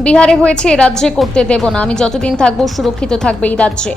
বিহারে হয়েছে রাজ্যে করতে দেব না। আমি যতদিন থাকব সুরক্ষিত থাকবে এই রাজ্যে।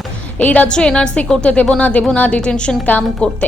এই রাজ্যে এনআরসি করতে দেব না দেব না ডিটেনশন ক্যাম্প করতে।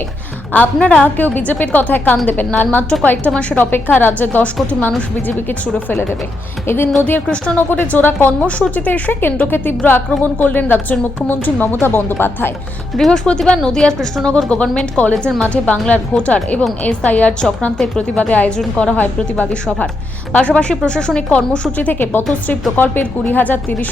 আপনারা কেউ বিজেপির কথায় কান দেবেন না, আর মাত্র কয়েকটা মাসের অপেক্ষা রাজ্যের দশ কোটি মানুষ বিজেপিকে ছুড়ে ফেলে দেবে। এদিন নদীয়ার কৃষ্ণনগরে জোড়া কর্মসূচিতে এসে কেন্দ্রকে তীব্র আক্রমণ করলেন রাজ্যের মুখ্যমন্ত্রী মমতা বন্দ্যোপাধ্যায়। বৃহস্পতিবার নদীয়ার কৃষ্ণনগর গভর্নমেন্ট কলেজের মাঠে বাংলার ভোটার এবং এসআইআর চক্রান্তের প্রতিবাদে আয়োজন করা হয় প্রতিবাদী সভার। পাশাপাশি প্রশাসনিক কর্মসূচি থেকে পথশ্রী প্রকল্পের কুড়ি হাজার তিরিশ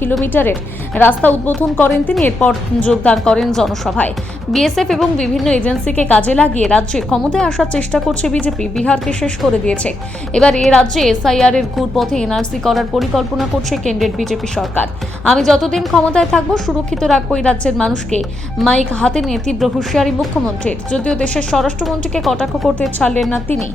কিলোমিটারের রাস্তা উদ্বোধন করেন তিনি। এরপর যোগদান করেন জনসভায়। বিএসএফ এবং বিভিন্ন এজেন্সিকে কাজে লাগিয়ে রাজ্যে ক্ষমতায় আসার চেষ্টা করছে বিজেপি। বিহারকে শেষ করে দিয়েছে। এবার এ রাজ্যে এসআইআর এর ঘুরপথে এনআরসি করার পরিকল্পনা করছে কেন্দ্রের বিজেপি সরকার। আমি যতদিন ক্ষমতায় থাকব, সুরক্ষিত রাখব এই রাজ্যের মানুষকে। মাইক হাতে নিয়ে তীব্র হুঁশিয়ারি মুখ্যমন্ত্রীর। যদিও দেশের স্বরাষ্ট্রমন্ত্রীকে কটাক্ষ করতে ছাড়লেন না তিনি।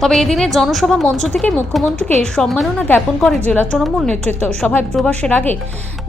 তবে এদিনের জনসভা মঞ্চ থেকে মুখ্যমন্ত্রীকে সম্মাননা জ্ঞাপন করে জেলা তৃণমূল নেতৃত্ব। সভায় প্রবাসের আগে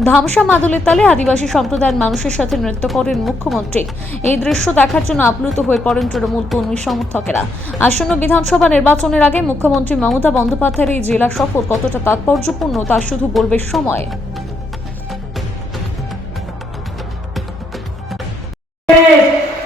ধামসা মাদলের তালে আদিবাসী সম্প্রদায়ের মানুষের সাথে নৃত্য করেন মুখ্যমন্ত্রী। এই দৃশ্য দেখার জন্য আপ্লুত হয়ে পড়েন তৃণমূল কর্মী সমর্থকেরা। আসন্ন বিধানসভা নির্বাচনের আগে মুখ্যমন্ত্রী মমতা বন্দ্যোপাধ্যায়ের এই জেলা সফর কতটা তাৎপর্যপূর্ণ তা শুধু বলবে সময়।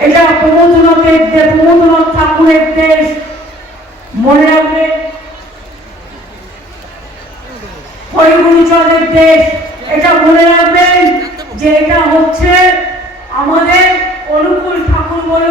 এটা প্রমোদনাথের দেশ প্রমোদনাথ ঠাকুরের দেশ, মনে রাখবে? হরিগুরুচরের দেশ, এটা মনে রাখবেন যে এটা হচ্ছে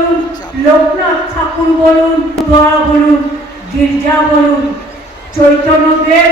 বলুন, লোকনাথ ঠাকুর বলুন দোয়া বলুন, গির্জা বলুন, চৈতন্যদেব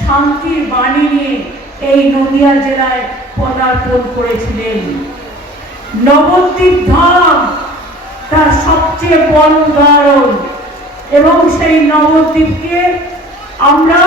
শান্তির বাণী নিয়ে এই নদিয়া জেলায় পদার্পণ করেছিলেন। নবদ্বীপ ধাম তার সবচেয়ে বড় উদাহরণ এবং সেই নবদ্বীপকে আমরা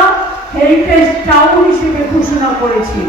হেরিটেজ টাউন হিসেবে ঘোষণা করেছি।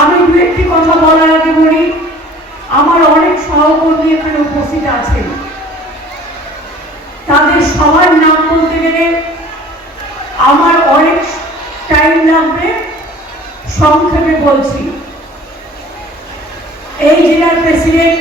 আমি দু একটি কথা বলার আগে বলি আমার অনেক সহকর্মী এখানে উপস্থিত আছে। তাদের সবার নাম বলতে গেলে আমার অনেক টাইম লাগবে সংক্ষেপে বলছি। এই জেলার প্রেসিডেন্ট